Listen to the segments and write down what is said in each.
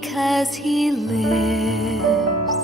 because he lives,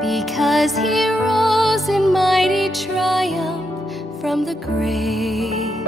because he rose in mighty triumph from the grave.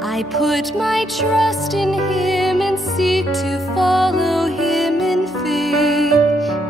I put my trust in him and seek to follow him in faith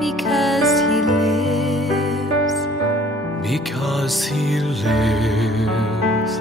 because he lives. Because he lives,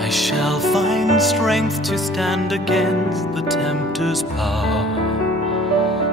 I shall find strength to stand against the tempter's power.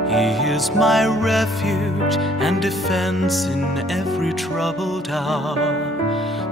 He is my refuge and defense in every troubled hour.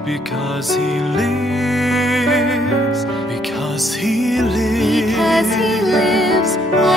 Because he lives, because he lives, Because He lives,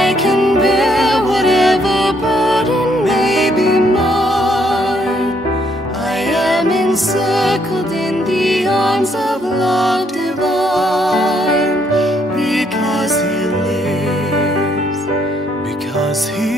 I can bear whatever burden may be mine. I am encircled in the arms of love divine. Because He lives. because he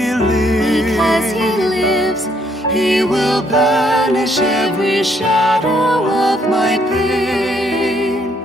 he will banish every shadow of my pain.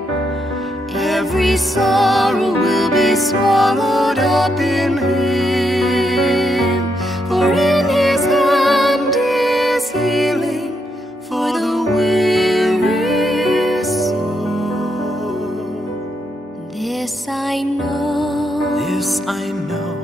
Every sorrow will be swallowed up in him. For in his hand is healing for the weary soul. This I know. This I know.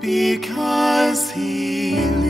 Because he lives.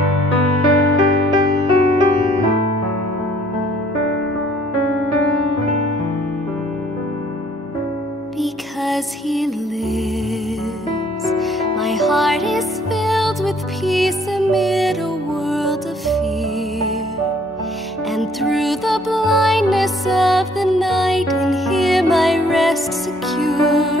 Of the night, in him I rest secure.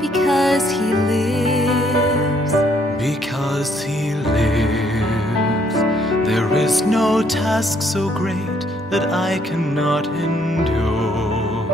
Because he lives, Because he lives, there is no task so great that I cannot endure.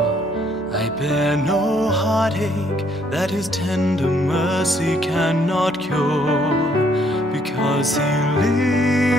I bear no heartache that his tender mercy cannot cure. Because he lives,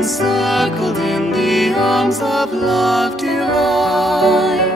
encircled in the arms of love divine.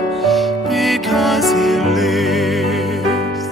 Because he lives,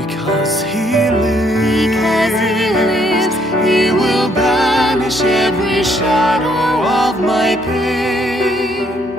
because he lives, because he lives, he will banish every shadow of my pain.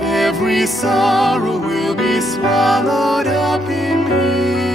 Every sorrow will be swallowed up in him.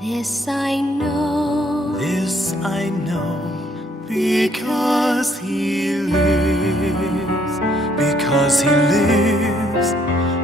This I know. This I know. Because he lives, Because he lives,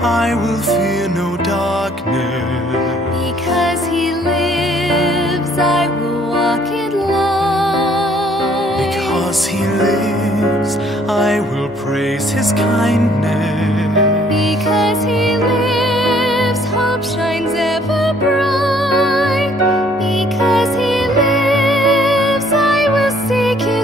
I will fear no darkness. because he lives, I will walk in light. Because he lives, I will praise his kindness.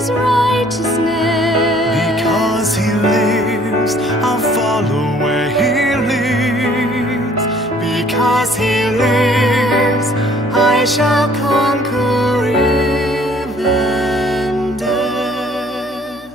His righteousness. Because he lives, I'll follow where he leads. Because he lives, I shall conquer even death.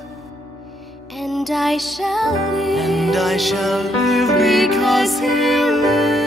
And I shall live. And I shall live Because he lives.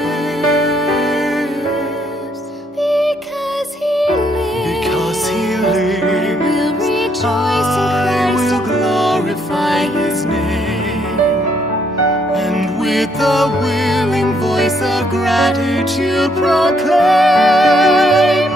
With the willing voice of gratitude proclaim,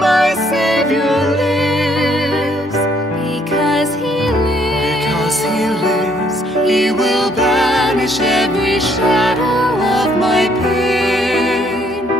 My Savior lives. Because he lives. Because he lives, He will banish every shadow of my pain.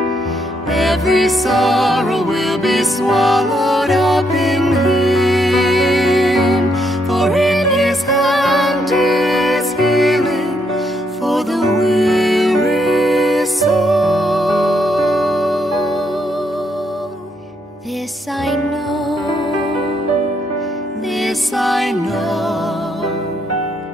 Every sorrow will be swallowed up This I know, this I know,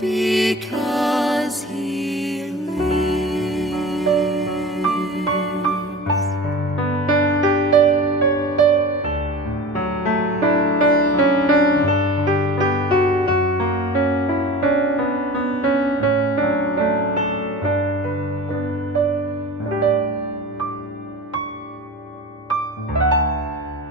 because.